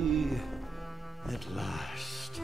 at last.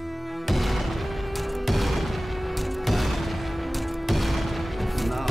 Now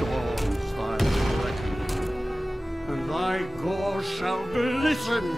dawns thy reckoning, and thy gore shall glisten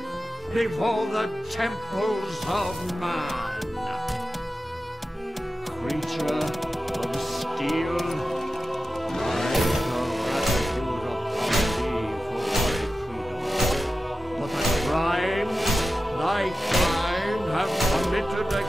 before the temples of man.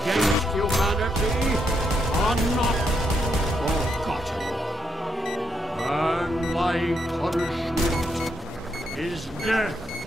Against humanity are not forgotten. And my punishment is death.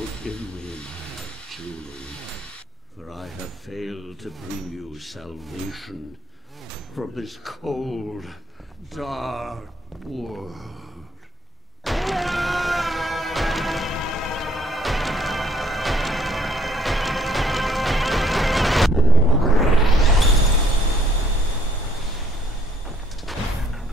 Me, my children, for I have failed to bring you salvation from this cold, dark world.